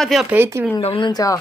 안녕하세요 베이티입니다 오늘 자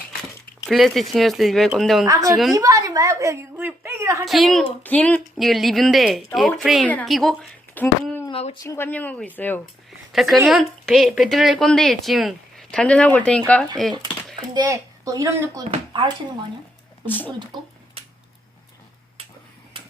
블레스 지니어스 리뷰할 건데 오늘 아, 지금 리뷰 하지 말고 그냥 우리 빼기를 하자고. 김, 김, 이거 리뷰인데, 너무 예, 프레임 친구잖아. 끼고, 김님하고 친구 한 명 하고 있어요. 자, 그러면, 배, 배틀을 할 건데, 지금, 장전하고 올 테니까, 예. 근데 너 이름 듣고 알아채는 거 아니야? 너 목소리 듣고?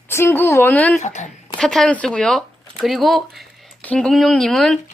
친구 원은 사탄. 사탄 쓰고요. 그리고, 김공룡님은,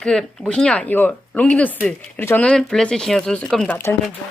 그, 뭐시냐, 이거, 롱기누스. 그리고 저는 블레스 지니어스를 쓸 겁니다. 장전 중.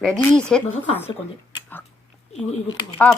레디, 셋. 너 석탄 안 쓸 건데? 아, 이거, 이거 좀. 아,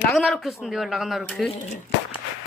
라그나로크 쓴대요, 라그나로크.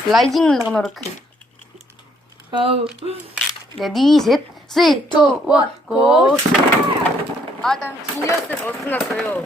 라이징 라그나로크. 아우. 레디, 셋, 쓰리, 투, 원, 고! 아, 난 지니어스 더 끝났어요.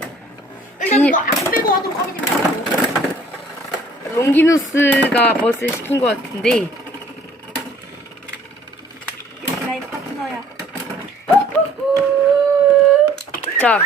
일단 이거 안 빼고 하도록 하겠습니다. 롱기누스가 버스를 시킨 것 같은데, 나의 파트너야. 자.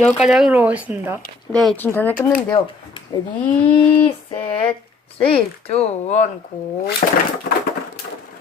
여기까지 하도록 하겠습니다. 네, 지금 단을 끝냈는데요. 레디, 셋, 쓰리, 투, 원, 고!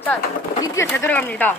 자, 드디어 잘 들어갑니다.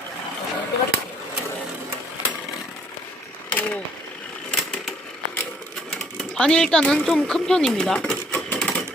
아니, 일단은 좀 큰 편입니다.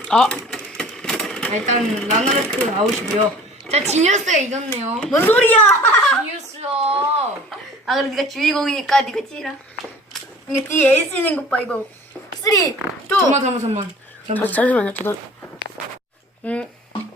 아, 자, 일단 라그나로크 아웃이고요. 자, 지니어스가 이겼네요. 뭔 소리야? 지니어스요. 아 그럼 네가 주인공이니까 네가 찌라. 이거 뒤에 에이스 있는 것 봐 이거. 3, 2, 잠만, 잠만, 잠만. 잠만. 잠- 잠시만요. 저도. 음,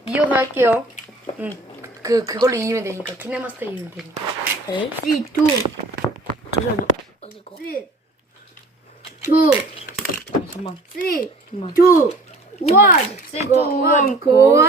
이어서 할게요. 음, 그, 그걸로 이기면 되니까. 키네마스터 이기면 되니까. 네. 3, 2, 잠시만요. 어디 거? 3, 2, 잠만. 3, 2, 잠만. 1. 쓰리, 투, 원, 고! 고.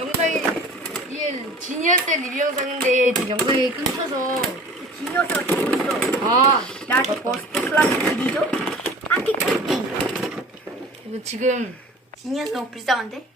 영상이, 이게 지니어스 리뷰 영상인데, 지금 영상이 끊겨서. 지니어스가 듣고 있어. 아, 나한테 버스트 클라스 드리죠? 아키코티. 이거 지금, 지니어스 너무 불쌍한데?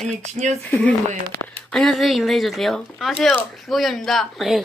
아니, 지니어스 그거예요. 안녕하세요. 인사해주세요. 안녕하세요. 김호연입니다. 네.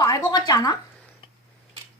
듣고 알것 같지 않아?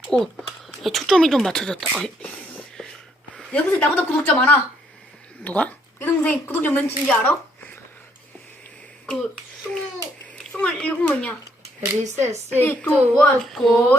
오, 야, 초점이 좀 맞춰졌다. 아, 여기서 나보다 구독자 많아. 누가? 이 동생 구독자 몇 인지 알아? 그, 스무, 스물일곱 명이야. 레디, 셋, 3, 쓰리, 2, 투, 원. 1, 고.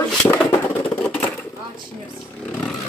아, 지니어스.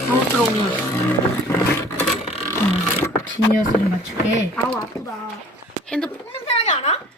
당혹스러운 일. 지니어스를 맞추게. 아우, 아프다. 핸드폰 똥냄새 나지 않아?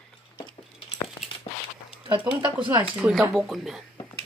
자, 똥 닦고 손 안 씻는 둘다 먹으면.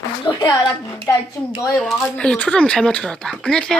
뭔 소리야. 나, 나 지금 너에 와가지고. 여기 초점 잘 맞춰졌다. 안녕하세요.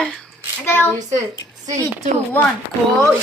레디, 셋, 3, 2, 쓰리, 1, 투, 원. 고.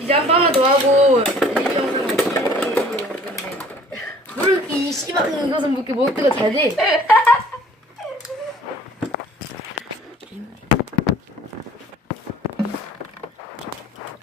이제 한 번만 더 하고 리뷰 영상 같이 건데 뭘 이렇게 이 씨발 이것은 뭐 이렇게 모드가 잘 돼?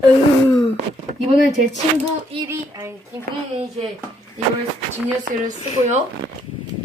으, 이번엔 제 친구 1위 아니 김국민이 제 이걸 지니어스를 쓰고요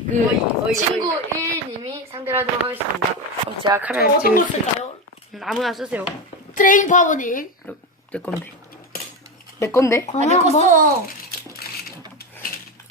그 어이, 어이, 친구 1님이 상대를 하도록 하겠습니다 그럼 제가 칼을 어떤 거 찍을게요 쓸까요? 음, 아무나 쓰세요 트레인 파워님. 내 건데 내 건데? 아, 내 거 써.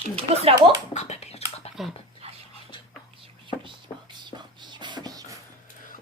이거 쓰라고? 가발 빌려줘, 가발.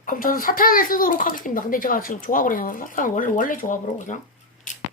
그럼 저는 사탄을 쓰도록 하겠습니다. 근데 제가 지금 조합을 해서 사탄은 원래 원래 조합으로 그냥.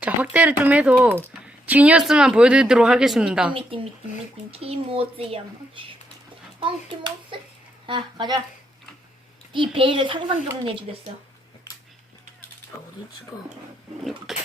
자, 확대를 좀 해서 지니어스만 보여드리도록 하겠습니다. 미띠 미띠 미띠 키모스야 어 키모스 아 가자 이 베일을 상상적으로 내주겠어 아, 어디 지금?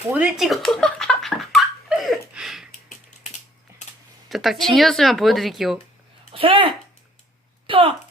오늘 찍어 자, 딱 지니어스만 보여드릴게요. 세, 타.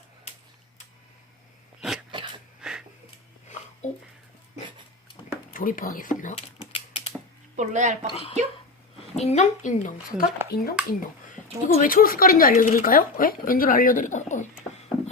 오, 조립하겠습니다. 원래 삐껴? 인정, 인정, 색깔, 인정, 인정. 이거 왜 초록 색깔인지 알려드릴까요? 왜? 왠줄 알려드릴까요? 어.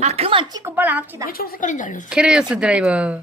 아 그만 찍고 빨리 합시다 왜 초록 색깔인지 알려주세요. 캐리어스 드라이버.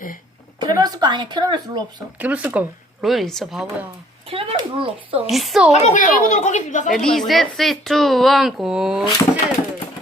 네. 캐러멜스 거 아니야 캐러멜스 룰 없어 그랬을 거. 롤 있어, 바보야. 캐러멜스 룰 없어 있어! 한번 그냥 해보도록 하겠습니다. 싸우지 레디, 말고요. 셋, 쓰리, 투, 원, 고.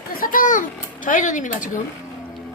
그 사탄은 좌회전입니다 지금.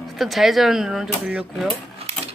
일단 좌회전 런좀 돌렸고요.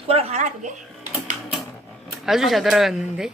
돌아가나 그게? 아주 잘 들어갔는데.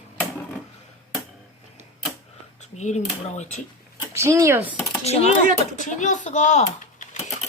얘 이름이 뭐라고 했지? 지니어스. 지니어스, 지니어스가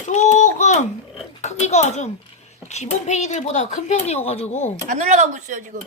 조금 크기가 좀 기본 팽이들보다 큰 팽이여가지고 안 올라가고 있어요 지금.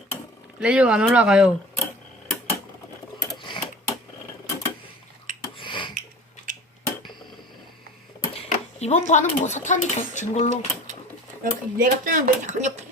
렐리오가 안 올라가요. 이번 판은 뭐 사탄이 져- 진 걸로 이렇게 내가 쓰는 멘트 강력해.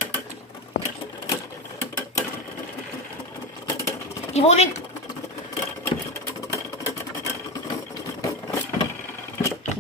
이번엔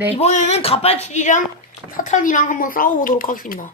네. 이번에는 가빨킬이랑 사탄이랑 한번 싸워보도록 하겠습니다.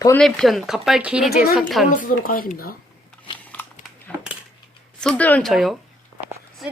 번외편 갑발 길이 대 저는 이걸로 사탄. 쓰도록 하겠습니다. 소드런쳐요. 3,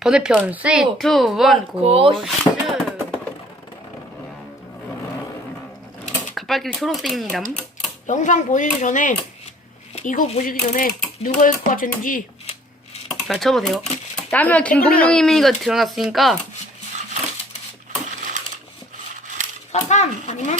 번외편 3, 2, 1, 고. 고! 갑발길 초록색입니다. 영상 보시기 전에 이거 보시기 전에 누가 이길 것 같은지 맞춰보세요. 라면 김공룡이가 드러났으니까 사탄 아니면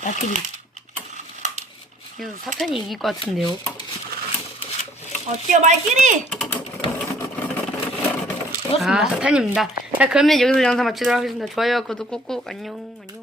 발키리 그래서 사탄이 이길 것 같은데요. 어때요 말끼리? 그렇습니다. 아, 사탄입니다. 자, 그러면 여기서 영상 마치도록 하겠습니다. 좋아요와 구독 꾹꾹 안녕, 안녕.